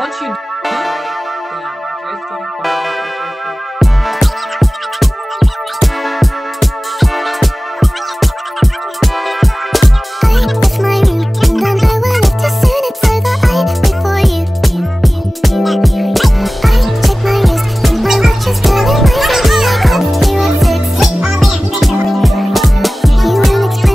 once you do, yeah, drifting, drifting.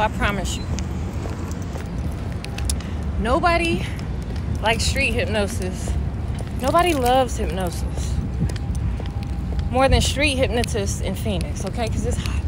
I promise you. Nobody likes street hypnosis. Nobody loves hypnosis more than street hypnotists in Phoenix, okay? Because it's hot.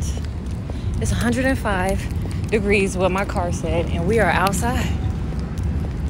It's 105 degrees, what my car said, and we are outside.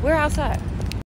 We're outside.